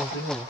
小心点。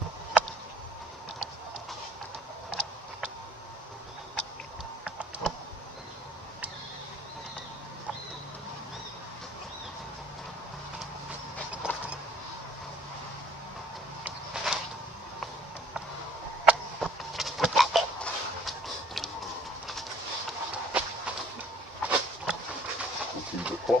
Được có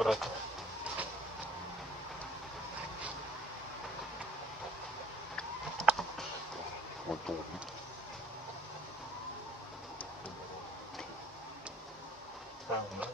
Ora một tuần sao nữa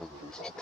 Một tuần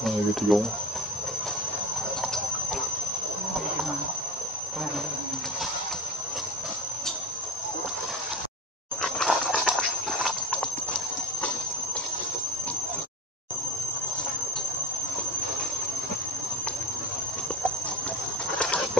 아, 여기도 용.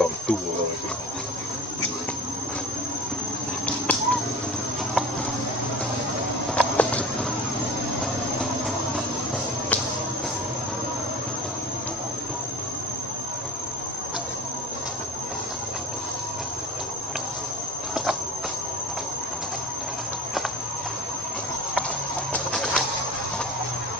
好多了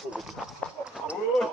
같은 느낌.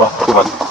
와, 그거 맞아.